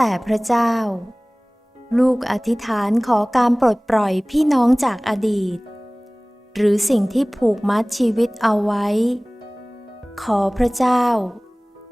แต่พระเจ้า ลูกอธิษฐานขอการปลดปล่อยพี่น้องจากอดีต หรือสิ่งที่ผูกมัดชีวิตเอาไว้ ขอพระเจ้า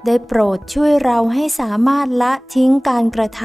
ได้โปรดช่วยเราให้สามารถละทิ้งการกระท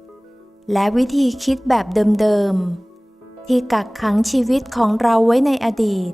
ำและวิธีคิดแบบเดิมๆ ที่กักขังชีวิตของเราไว้ในอดีต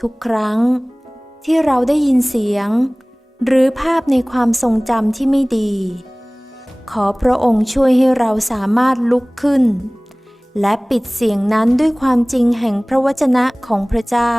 ทุกครั้งที่เราได้ยินเสียง หรือภาพในความทรงจำที่ไม่ดี ขอพระองค์ช่วยให้เราสามารถลุกขึ้น และปิดเสียงนั้นด้วยความจริงแห่งพระวจนะของพระเจ้า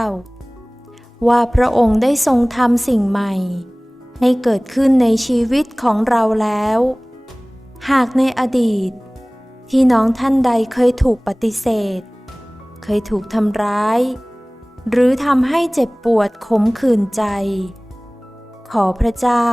ว่าพระองค์ได้ทรงทำสิ่งใหม่ ให้เกิดขึ้นในชีวิตของเราแล้ว หากในอดีต ที่น้องท่านใดเคยถูกปฏิเสธ เคยถูกทำร้าย หรือทำให้เจ็บปวดขมขื่นใจ ขอพระเจ้า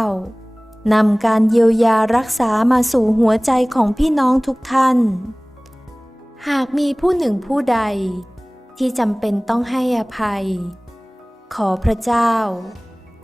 นำการเยียวยารักษามาสู่หัวใจของพี่น้องทุกท่าน หากมีผู้หนึ่งผู้ใด ที่จำเป็นต้องให้อภัย ขอพระเจ้า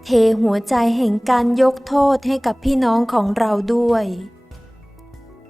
เทหัวใจแห่งการยกโทษให้กับพี่น้องของเราด้วย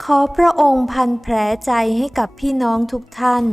ขอพระองค์พันแผลใจให้กับพี่น้องทุกท่าน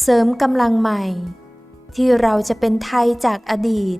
เสริมกำลังใหม่ ที่เราจะเป็นไทยจากอดีต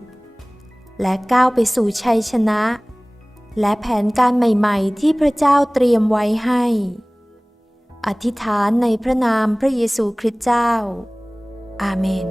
และก้าวไปสู่ชัยชนะ และแผนการใหม่ๆ ที่พระเจ้าเตรียมไว้ให้ อธิษฐานในพระนามพระเยซูคริสต์เจ้า อาเมน